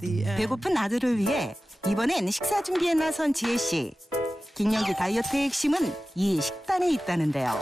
배고픈 아들을 위해 이번엔 식사 준비에 나선 지혜 씨. 갱년기 다이어트의 핵심은 이 식단에 있다는데요.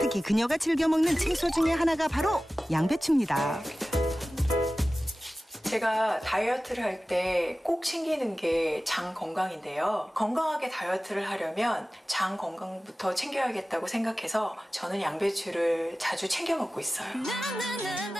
특히 그녀가 즐겨 먹는 채소 중에 하나가 바로 양배추입니다. 제가 다이어트를 할 때 꼭 챙기는 게 장 건강인데요. 건강하게 다이어트를 하려면 장 건강부터 챙겨야겠다고 생각해서 저는 양배추를 자주 챙겨 먹고 있어요.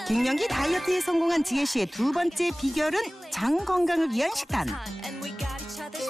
갱년기 다이어트에 성공한 지혜 씨의 두 번째 비결은 장 건강을 위한 식단.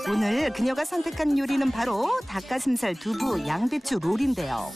오늘 그녀가 선택한 요리는 바로 닭가슴살, 두부, 양배추 롤인데요.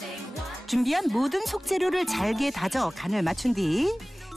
준비한 모든 속재료를 잘게 다져 간을 맞춘 뒤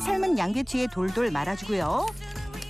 삶은 양배추에 돌돌 말아주고요.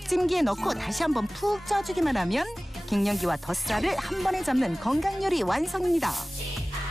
찜기에 넣고 다시 한번 푹 쪄주기만 하면 갱년기와 덧살을 한 번에 잡는 건강 요리 완성입니다.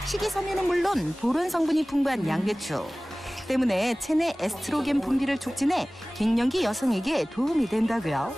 식이섬유는 물론 보론 성분이 풍부한 양배추 때문에 체내 에스트로겐 분비를 촉진해 갱년기 여성에게 도움이 된다고요.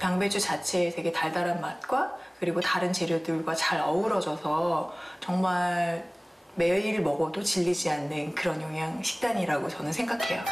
양배추 자체의 되게 달달한 맛과 그리고 다른 재료들과 잘 어우러져서 정말 매일 먹어도 질리지 않는 그런 영양 식단이라고 저는 생각해요.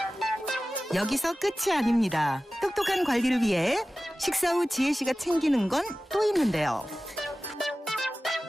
여기서 끝이 아닙니다. 똑똑한 관리를 위해 식사 후 지혜 씨가 챙기는 건 또 있는데요.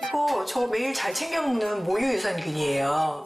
이거 저 매일 잘 챙겨 먹는 모유 유산균이에요.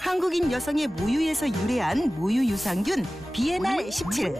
한국인 여성의 모유에서 유래한 모유 유산균 비에날 17.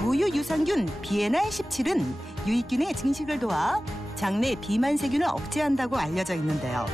모유 유산균 비에날 17은 유익균의 증식을 도와 장내 비만 세균을 억제한다고 알려져 있는데요.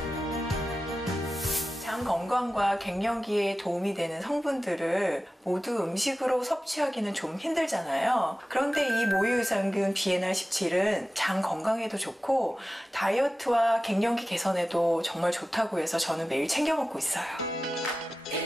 장 건강과 갱년기에 도움이 되는 성분들을 모두 음식으로 섭취하기는 좀 힘들잖아요. 그런데 이 모유유산균 BNR17은 장 건강에도 좋고 다이어트와 갱년기 개선에도 정말 좋다고 해서 저는 매일 챙겨 먹고 있어요.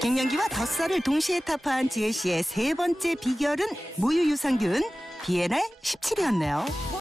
갱년기와 덧살을 동시에 타파한 지혜 씨의 세 번째 비결은 모유 유산균 비에날 17이었네요.